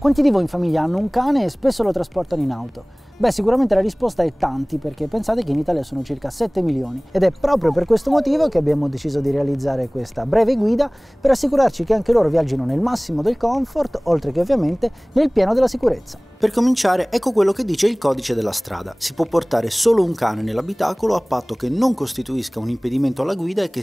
Quanti di voi in famiglia hanno un cane e spesso lo trasportano in auto? Beh, sicuramente la risposta è tanti, perché pensate che in Italia sono circa 7 milioni ed è proprio per questo motivo che abbiamo deciso di realizzare questa breve guida per assicurarci che anche loro viaggino nel massimo del comfort, oltre che ovviamente nel pieno della sicurezza. Per cominciare, ecco quello che dice il codice della strada. Si può portare solo un cane nell'abitacolo a patto che non costituisca un impedimento alla guida e che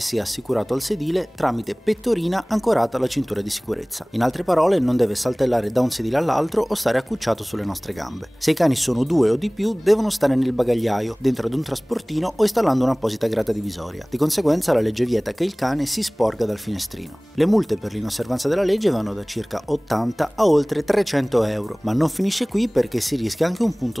sia assicurato al sedile tramite pettorina ancorata alla cintura di sicurezza. In altre parole, non deve saltellare da un sedile all'altro o stare accucciato sulle nostre gambe. Se i cani sono due o di più, devono stare nel bagagliaio, dentro ad un trasportino o installando un'apposita grata divisoria. Di conseguenza, la legge vieta che il cane si sporga dal finestrino. Le multe per l'inosservanza della legge vanno da circa 80 a oltre 300 euro, ma non finisce qui perché si rischia anche un punto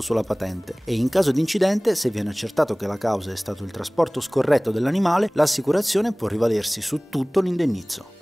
sulla patente e in caso di incidente, se viene accertato che la causa è stato il trasporto scorretto dell'animale, l'assicurazione può rivalersi su tutto l'indennizzo.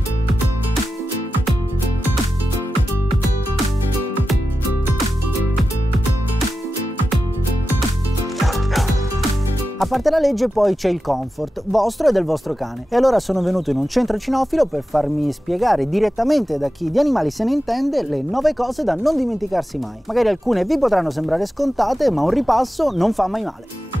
Parte la legge poi c'è il comfort, vostro e del vostro cane. E allora sono venuto in un centro cinofilo per farmi spiegare direttamente da chi di animali se ne intende le nove cose da non dimenticarsi mai. Magari alcune vi potranno sembrare scontate, ma un ripasso non fa mai male.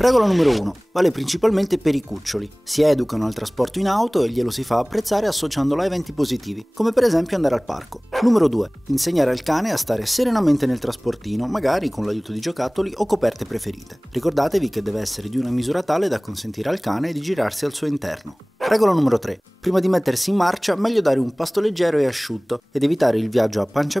Regola numero 1. Vale principalmente per i cuccioli. Si educano al trasporto in auto e glielo si fa apprezzare associandolo a eventi positivi, come per esempio andare al parco. Numero 2. Insegnare al cane a stare serenamente nel trasportino, magari con l'aiuto di giocattoli o coperte preferite. Ricordatevi che deve essere di una misura tale da consentire al cane di girarsi al suo interno. Regola numero 3. Prima di mettersi in marcia, meglio dare un pasto leggero e asciutto ed evitare il viaggio a pancia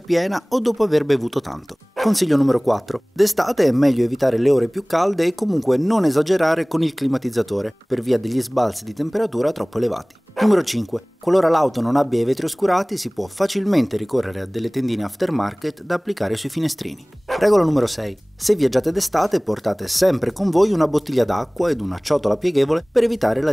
piena o dopo aver bevuto tanto. Consiglio numero 4. D'estate è meglio evitare le ore più calde e comunque non esagerare con il climatizzatore, per via degli sbalzi di temperatura troppo elevati. Numero 5. Qualora l'auto non abbia i vetri oscurati, si può facilmente ricorrere a delle tendine aftermarket da applicare sui finestrini. Regola numero 6. Se viaggiate d'estate, portate sempre con voi una bottiglia d'acqua ed una ciotola pieghevole per evitare la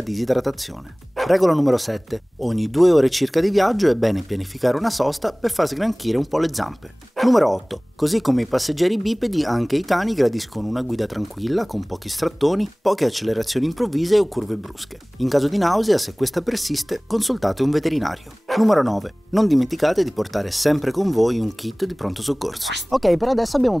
disidratazione. Regola numero 7. Ogni due ore circa di viaggio è bene pianificare una sosta per far sgranchire un po' le zampe. Numero 8. Così come i passeggeri bipedi, anche i cani gradiscono una guida tranquilla, con pochi strattoni, poche accelerazioni improvvise o curve brusche. In caso di nausea, se questa persiste, consultate un veterinario. Numero 9. Non dimenticate di portare sempre con voi un kit di pronto soccorso. Ok, per adesso abbiamo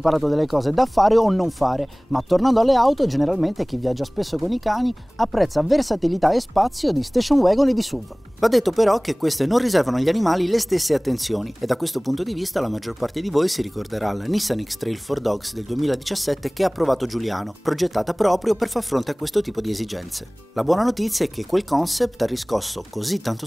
parlato delle cose da fare o non fare, ma tornando alle auto, generalmente chi viaggia spesso con i cani apprezza versatilità e spazio di station wagon e di SUV. Va detto però che queste non riservano agli animali le stesse attenzioni e da questo punto di vista la maggior parte di voi si ricorderà la Nissan X-Trail for Dogs del 2017 che ha approvato Giuliano, progettata proprio per far fronte a questo tipo di esigenze. La buona notizia è che quel concept ha riscosso così tanto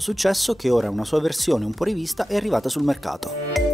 successo che ora una sua versione un po' rivista è arrivata sul mercato.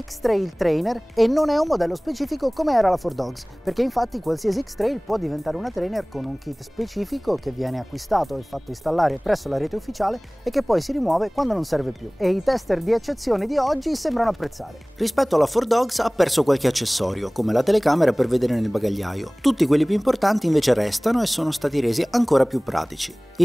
X-Trail Trainer e non è un modello specifico come era la Ford Dogs, perché infatti qualsiasi X-Trail può diventare una trainer con un kit specifico che viene acquistato e fatto installare presso la rete ufficiale e che poi si rimuove quando non serve più. E i tester di eccezione di oggi sembrano apprezzare. Rispetto alla Ford Dogs ha perso qualche accessorio, come la telecamera per vedere nel bagagliaio. Tutti quelli più importanti invece restano e sono stati resi ancora più pratici. I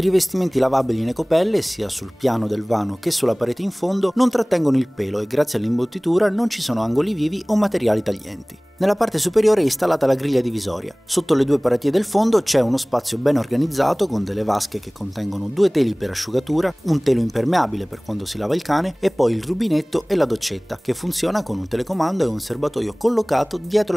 rivestimenti lavabili in ecopelle, sia sul piano del vano che sulla parete in fondo, non trattengono il pelo e grazie all'imbottitura non ci sono angoli vivi o materiali taglienti. Nella parte superiore è installata la griglia divisoria. Sotto le due paratie del fondo c'è uno spazio ben organizzato con delle vasche che contengono due teli per asciugatura, un telo impermeabile per quando si lava il cane e poi il rubinetto e la doccetta che funziona con un telecomando e un serbatoio collocato dietro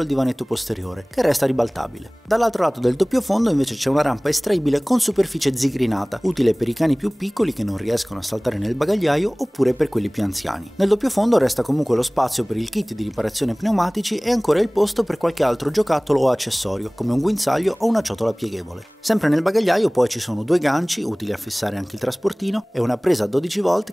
il divanetto posteriore che resta ribaltabile. Dall'altro lato del doppio fondo invece c'è una rampa estraibile con superficie zigrinata, utile per i cani più piccoli che non riescono a saltare nel bagagliaio oppure per quelli più anziani. Nel doppio fondo resta comunque lo spazio per il kit di riparazione pneumatici e ancora il posto per qualche altro giocattolo o accessorio, come un guinzaglio o una ciotola pieghevole. Sempre nel bagagliaio poi ci sono due ganci, utili a fissare anche il trasportino, e una presa a 12 volt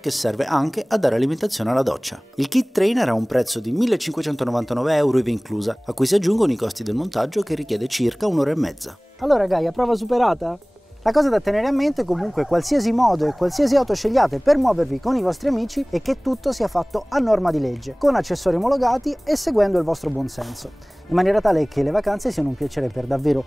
che serve anche a dare alimentazione alla doccia. Il kit trainer ha un prezzo di 1599 euro IVA inclusa, a cui si aggiungono i costi del montaggio che richiede circa un'ora e mezza. Allora Gaia, prova superata? La cosa da tenere a mente comunque qualsiasi modo e qualsiasi auto scegliate per muovervi con i vostri amici è che tutto sia fatto a norma di legge, con accessori omologati e seguendo il vostro buonsenso, in maniera tale che le vacanze siano un piacere per davvero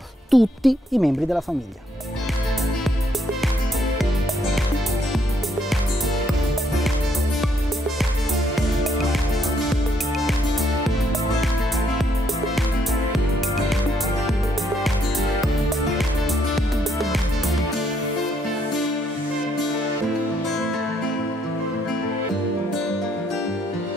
tutti i membri della famiglia.